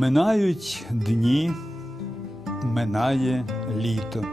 Минають дні, минає літо,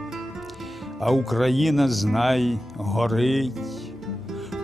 а Україна, знай, горить,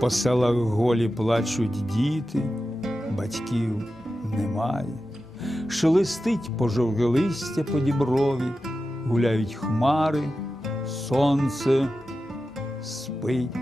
по селах голі плачуть діти, батьків немає. Шелестить пожовге листя по діброві, гуляють хмари, сонце спить.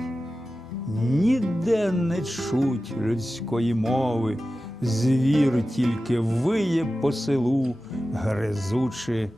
Ніде не чуть людської мови, звір тільки виє по селу, гризучи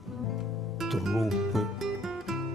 трупи.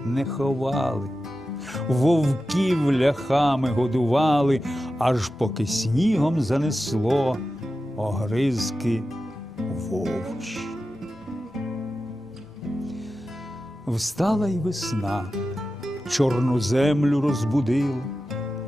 Не ховали, вовків ляхами годували, аж поки снігом занесло огризки вовчі. Встала й весна, чорну землю розбудила,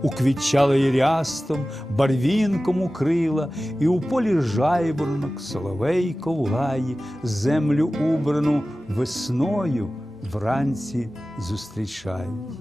уквітчала ірястом, рястом, барвінком укрила, і у полі жайворонок соловейко ковгає, землю убрану весною вранці зустрічають.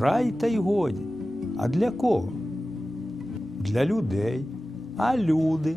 Рай та й годі. А для кого? Для людей. А люди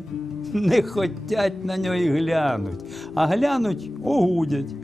не хотять на нього й глянуть, а глянуть огудять.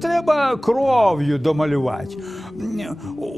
Треба кров'ю домалювати,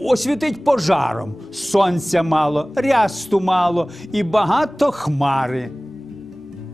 освітить пожаром. Сонця мало, рясту мало і багато хмари.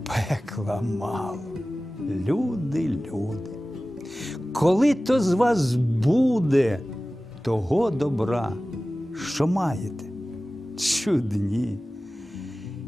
Пекла мало. Люди, люди. Коли то з вас буде того добра, що маєте? Чудні,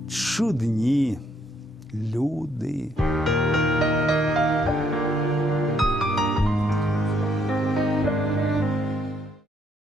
чудні люди.